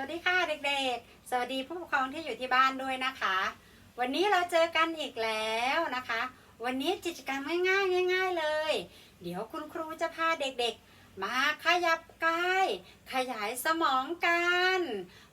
วัสดีค่ะเด็กๆ สวัสดีผู้ปกครองที่อยู่ที่บ้านด้วยนะคะ วันนี้เราเจอกันอีกแล้วนะคะ วันนี้กิจกรรมง่ายๆง่าย ๆเลย เดี๋ยวคุณครูจะพาเด็กๆ มาขยับกายขยายสมองกัน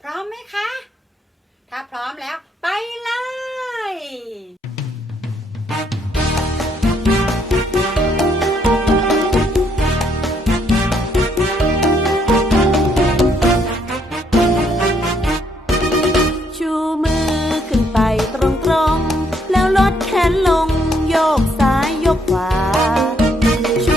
พร้อมไหมคะ ถ้าพร้อมแล้วไปเลย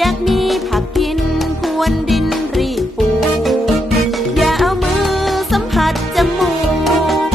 อยากมีผักกินพวนดินรีบปูอย่าเอามือสัมผัสจมูก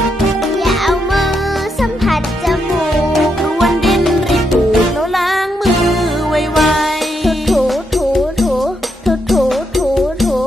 อย่าเอามือสัมผัสจมูกพรวนดินรีบปูแล้วล้างมือไวถูถูถูถูถูถูถู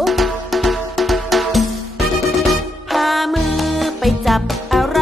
ๆพามือไปจับอะไร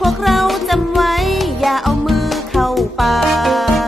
พวกเราจำไว้ อย่าเอามือเข้าปา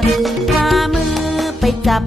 กพามือไปจับ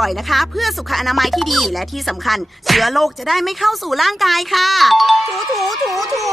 บ่อยๆนะคะ เพื่อสุขอนามัยที่ดีและที่สำคัญ เชื้อโรคจะได้ไม่เข้าสู่ร่างกายค่ะ ถูถูถูถู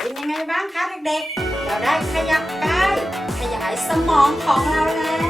เป็นยังไงบ้างคะเด็กๆ เราได้ขยับกายขยายสมองของเราแล้ว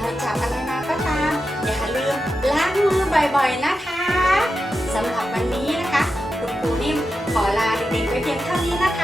เราจับอะไรมาก็ตามอย่าลืมล้างมือบ่อยๆนะคะสำหรับวันนี้นะคะ คุณครูนิ่มขอลาเด็กๆไว้เพียงเท่านี้นะคะ